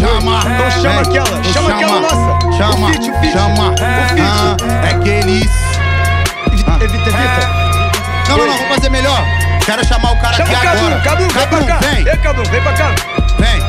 Chama, Então chama vem, aquela, chama aquela nossa. Chama, O feat, o feat. chama. O feat. Ah, é aqueles. Evita, evita, evita. Não, não, não, vamos fazer melhor. Quero chamar o cara Chama aqui Cadu, agora. Cadu, vem pra cá. vem, Ei, Cadu, vem pra cá. vem.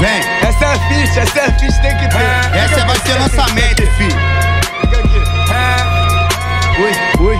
Vem. Essa é feat, essa é feat, tem que ter. Essa vai ser lançamento, filho. Fica aqui. Ui, ui.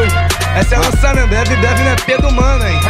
Ui. Essa é lançamento, deve, deve, né? P do mano, hein?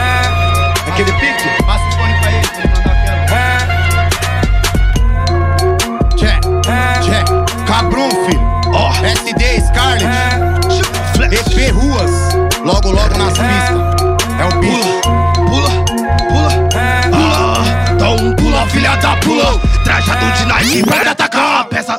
Trajado de Nike pra atacar a peça.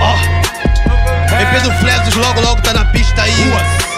Ó, EP do Flesos logo, logo tá na pista aí.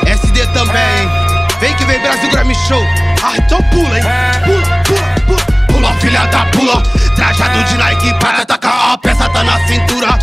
SD também? Vem que vem Brasil Grammy Show. Ah, então pula, hein? Pula, pula, pula. Pula, filha da pula. Trajado de Nike para atacar a peça tá na cintura.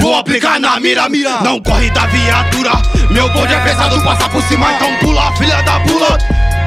Vou aplicar na mira, mira. Não corre da viatura. Meu bonde é pesado, passa por cima. Então pula, filha da pula.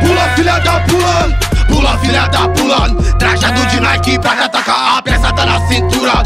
Pula, filha da pula. Pula, filha da pula. Trajado de Nike para atacar a peça tá na cintura.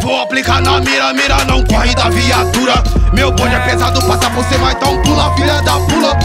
Vou aplicar na mira, mira. Não corre da viatura. Meu bonde é pesado, passa por cima. Então pula, filha da pula.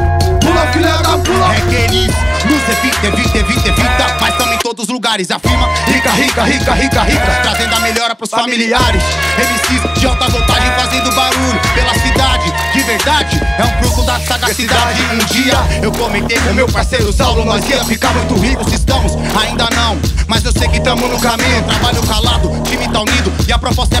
Pula, filha da pula. É aqueles. Luz, evita, evita, evita, evita. Mas também em todos os lugares. Afirma. Rica, rica, rica, rica, rica. Trazendo a melhora pros familiares. MCs de alta voltagem fazendo barulho pela cidade. De verdade, é um fruto da sagacidade. Um dia eu comentei com meu parceiro Saulo. Nós ia ficar muito ricos, estamos ainda não. Mas eu sei que tamo no caminho. Trabalho calado, time tá unido. E a proposta é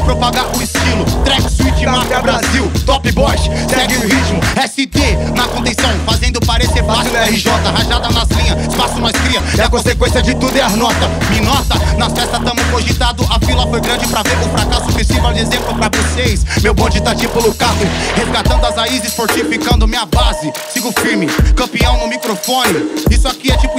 propagar o estilo. Track Suite, marca Brasil. Top Boys, segue o ritmo. SD na contenção, fazendo parecer fácil. RJ, rajada nas linhas, espaço nós cria. E a consequência de tudo é as notas. Me nota, nas festas tamo cogitado. A fila foi grande pra ver o fracasso. Que sirva de exemplo pra vocês. Meu bonde tá tipo Lukaku, resgatando as raízes, fortificando minha base. Sigo firme, campeão no microfone. Isso aqui é tipo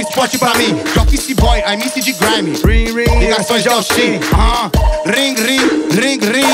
esporte pra mim. Jokice Boy, I miss de grime. Ring, ring, Ligações de. Ah, ring, ring, ring, ring.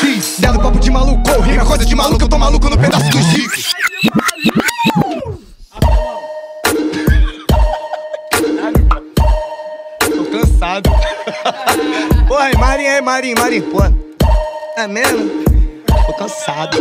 Cheese. Dando papo de maluco, rima coisa de maluco, eu tô maluco no pedaço dos ricos. Tô cansado. Porra, aí, Marinho, aí, Marinho, Marinho, porra. É mesmo? Tô cansado.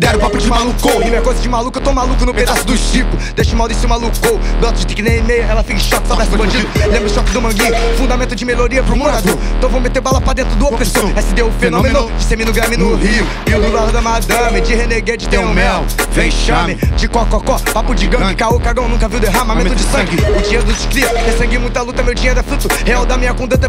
Deram papo de maluco, rima é coisa de maluco, eu tô maluco no pedaço do Chico. Deixa o mal desse maluco, broto de tique nem meia, ela fica em choque, o bandido. Lembra o choque do manguinho, fundamento de melhoria pro morador. Então vou meter bala pra dentro do opressor. SD o fenômeno, dissemino grame no Rio. E o do lado da madame, de renegade tem um mel. Vem chame, de cococó, papo de gangue, caô, cagão, nunca viu derramamento de sangue. O dinheiro dos cria, é sangue, muita luta, meu dinheiro é fruto. Real da minha conduta,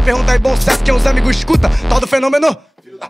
pergunta e bom sucesso, quem os amigos escuta, tal do fenômeno.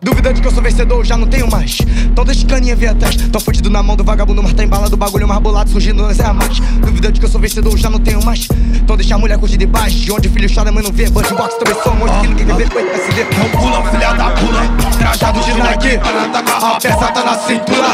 Dúvida de que eu sou vencedor, eu já não tenho mais. Então deixa caninha vir atrás. Tô fudido na mão do vagabundo, mas tá embalado o bagulho mais bolado, surgindo nas é mais. De que eu sou vencedor, eu já não tenho mais. Então deixa a mulher curtir de baixo. De onde o filho chora, mãe não vê. Bunch box também sou um monte que ninguém quer ver. Foi SD. Não pula, filha da pula. Trajado de Nike para atacar a peça tá na cintura.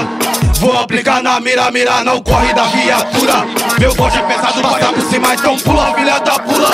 Vou aplicar na mira, mira, não corre da viatura. Meu bonde é pesado, passa por cima, então pula, filha da pula.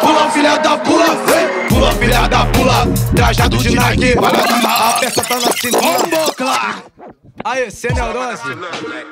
Pula, filha da pula, vem. Pula, filha da pula. Trajado de Nike para atacar a peça tá na cintura. Aí, sem neurose.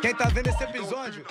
Quem tá vendo esse episódio?